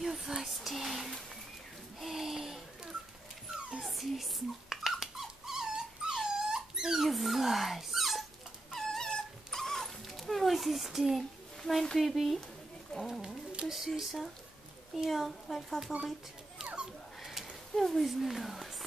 Ja, was denn? Hey, ihr. Ja, was? Was ist denn? Mein Baby? Oh, du Süßer. Ja, mein Favorit. Ja, was ist denn los?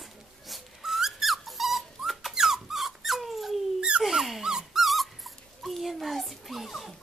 Ihr Mausebärchen.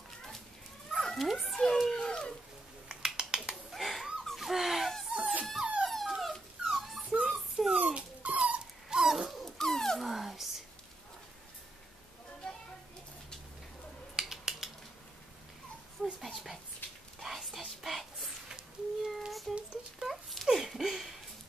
Was? Süße. Was? Wo ist mein Spatz? Da ist der Spatz. Ja, da ist der Spatz.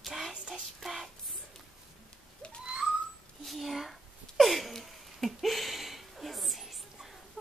Da ist der Spatz. Ja. Ihr süß.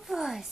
Was?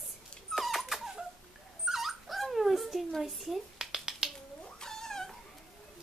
Wo ist denn Mäuschen?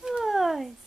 Was?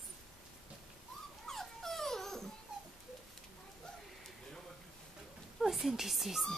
Wo sind die Süßen?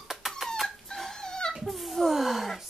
Was?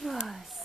nervous.